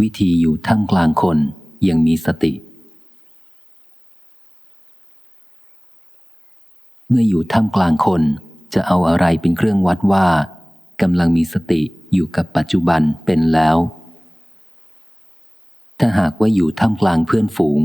วิธีอยู่ท่ามกลางคนยังมีสติ เมื่ออยู่ท่ามกลางคนจะเอาอะไรเป็นเครื่องวัดว่ากำลังมีสติอยู่กับปัจจุบันเป็นแล้ว ถ้าหากว่าอยู่ท่ามกลางเพื่อนฝูง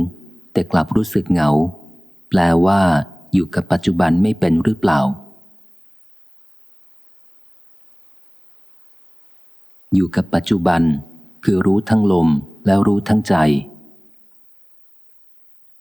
แต่กลับรู้สึกเหงา แปลว่าอยู่กับปัจจุบันไม่เป็นหรือเปล่า อยู่กับปัจจุบัน คือรู้ทั้งลมแล้วรู้ทั้งใจ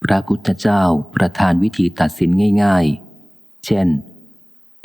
พระพุทธเจ้าประทานวิธีตัดสินง่าย ๆ เช่น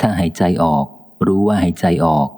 ถ้าหายใจออก รู้ว่าหายใจออก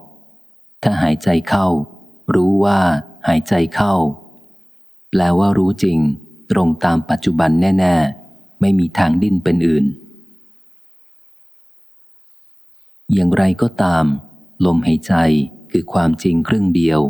ถ้าหายใจเข้า รู้ว่าหายใจเข้า แปลว่ารู้จริง ตรงตามปัจจุบันแน่ ๆ ไม่มีทางดิ้นเป็นอื่น อย่างไรก็ตาม ลมหายใจคือความจริงครึ่งเดียว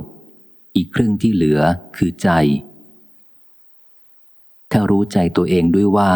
อีกครึ่งที่เหลือคือใจ ถ้ารู้ใจตัวเองด้วยว่า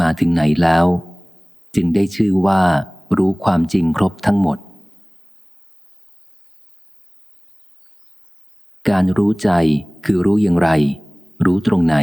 มาถึงไหนแล้ว จึงได้ชื่อว่ารู้ความจริงครบทั้งหมด การรู้ใจคือรู้อย่างไร รู้ตรงไหน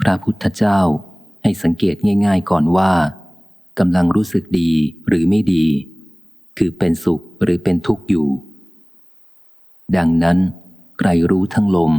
พระพุทธเจ้าให้สังเกตง่าย ๆ ก่อนว่ากำลังรู้สึกดีหรือไม่ดี คือเป็นสุขหรือเป็นทุกข์อยู่ ดังนั้น ใครรู้ทั้งลม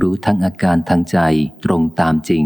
รู้ทั้งอาการทางใจตรงตามจริง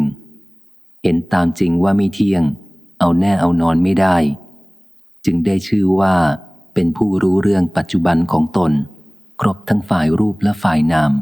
เห็นตามจริงว่าไม่เที่ยง เอาแน่เอานอนไม่ได้ จึงได้ชื่อว่าเป็นผู้รู้เรื่องปัจจุบันของตน ครบทั้งฝ่ายรูปและฝ่ายนาม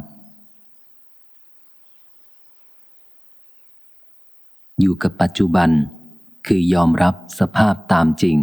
อยู่กับปัจจุบัน คือยอมรับสภาพตามจริง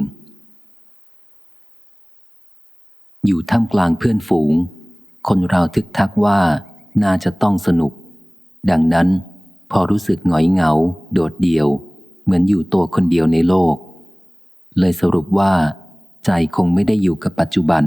อยู่ท่ามกลางเพื่อนฝูง คนเราทึกทักว่าน่าจะต้องสนุก ดังนั้นพอรู้สึกหงอยเหงา โดดเดี่ยว เหมือนอยู่ตัวคนเดียวในโลก เลยสรุปว่า ใจคงไม่ได้อยู่กับปัจจุบัน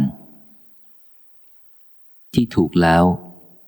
ที่ถูกแล้ว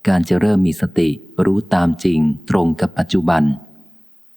การจะเริ่มมีสติรู้ตามจริงตรงกับปัจจุบัน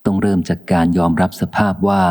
ต้องเริ่มจากการยอมรับสภาพว่า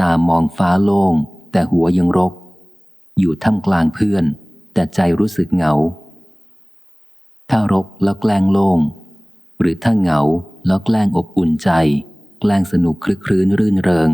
ตามองฟ้าโล่งแต่หัวยังรก อยู่ท่ามกลางเพื่อน แต่ใจรู้สึกเหงา ถ้ารกแล้วแกล้งโล่ง หรือถ้าเหงาแล้วแกล้งอบอุ่นใจ แกล้งสนุกคลึกครื้นรื่นเริง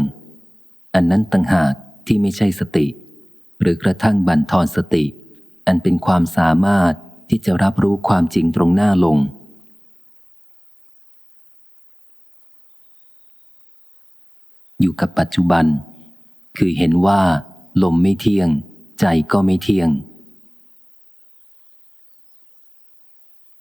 อันนั้นต่างหากที่ไม่ใช่สติ หรือกระทั่งบันทอนสติ อันเป็นความสามารถที่จะรับรู้ความจริงตรงหน้าลงอยู่กับปัจจุบัน คือเห็นว่า ลมไม่เที่ยง ใจก็ไม่เที่ยง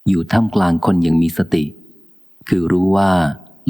อยู่ท่ามกลางคนยังมีสติ คือรู้ว่า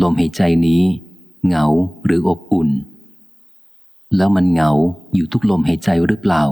ลมหายใจนี้ เหงาหรืออบอุ่น แล้วมันเหงาอยู่ทุกลมหายใจหรือเปล่า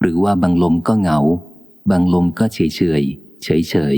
หรือว่าบางลมก็เหงา บางลมก็เฉยเฉยเฉยเฉย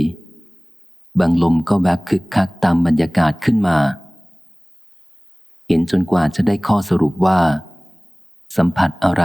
บางลมก็แวบคึกคักตามบรรยากาศขึ้นมา เห็นจนกว่าจะได้ข้อสรุปว่า สัมผัสอะไร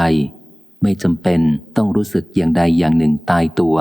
ไม่จำเป็นต้องรู้สึกอย่างใดอย่างหนึ่งตายตัว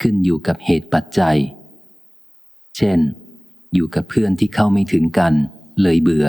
ขึ้นอยู่กับเหตุปัจจัย เช่น อยู่กับเพื่อนที่เข้าไม่ถึงกัน เลยเบื่อ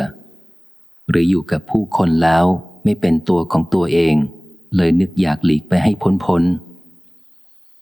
หรืออยู่กับผู้คนแล้วไม่เป็นตัวของตัวเอง เลยนึกอยากหลีกไปให้พ้นพ้น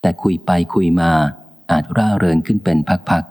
แต่คุยไปคุยมาอาจร่าเริงขึ้นเป็นพัก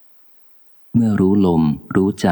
ๆ เมื่อรู้ลม รู้ใจ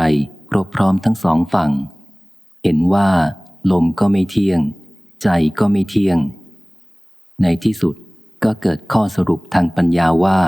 ครบพร้อมทั้งสองฝั่ง เห็นว่าลมก็ไม่เที่ยง ใจก็ไม่เที่ยง ในที่สุดก็เกิดข้อสรุปทางปัญญาว่า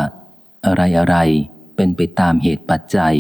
อะไรอะไรเป็นไปตามเหตุปัจจัย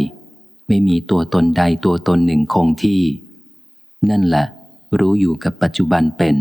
ไม่มีตัวตนใดตัวตนหนึ่งคงที่ นั่นแหละ รู้อยู่กับปัจจุบันเป็น